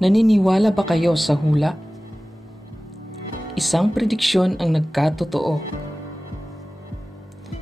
Naniniwala ba kayo sa hula? Isang prediksyon ang nagkatotoo.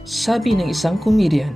Sabi ng isang comedian,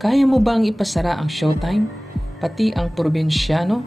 Kaya mo bang ipasara ang showtime, pati ang probinsyano?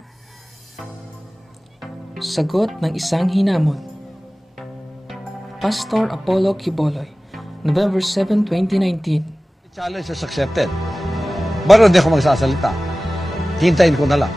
Sagot ng isang hinamon. Pastor Apollo Kiboloy, November 7, 2019 Challenge is accepted. Pero hindi ako magsasalita. Hintayin ko na lang.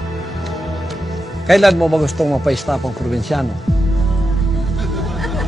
Kailan mo ba gustong mapa-stop ang probinsyano?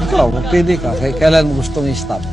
Ikaw, magpili ka. Kailan mo gustong i-stop?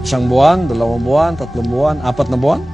Isang buwan, dalawang buwan, tatlong buwan, apat na buwan?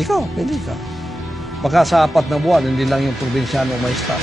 Ikaw, pili ka. Baka sa apat na buwan, hindi lang yung probinsyano may stop.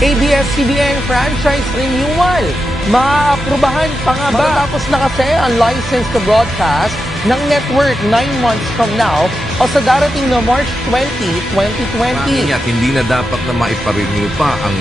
ABS-CBN franchise renewal. Maaprubahan pa nga ba? Tapos na kasi ang license to broadcast ng network 9 months from now o sa darating na March 20, 2020. At hindi na dapat na maiparenew pa ang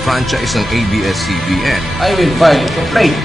franchise ng ABS-CBN. I will file a complaint.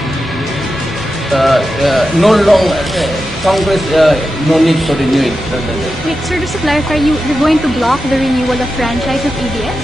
Uh, uh, no long, uh, Congress, uh, no need to renew it. Wait, sir, just to clarify, you, you're going to block the renewal of franchise of ABS?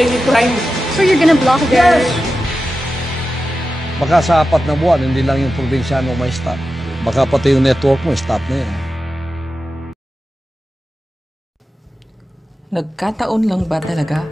Any crime? So you're gonna block their... Baka sa apat na buwan, hindi lang yung probinsyano may stop. Baka pati yung network mo, stop na yan. Nagkataon lang ba talaga?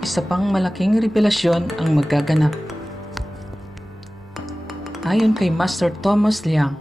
Isa pang malaking revelasyon ang magaganap. Ayon kay Master Thomas Liang,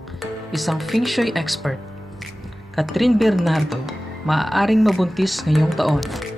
isang feng shui expert, Catherine Bernardo maaaring mabuntis ngayong taon.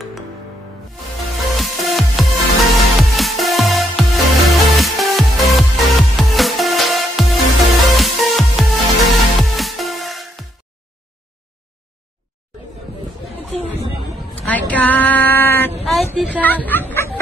I got. Hi, Tita.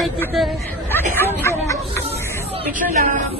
Hi, Tita. Picture lang.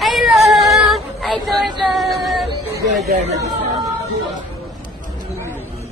I love. I love.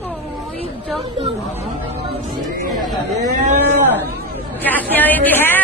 Oh, you joking. Yeah. Cassie, you have.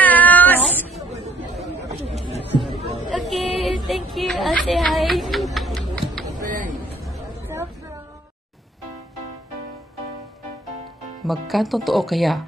Magkatotoo kaya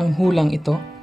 ang hulang ito?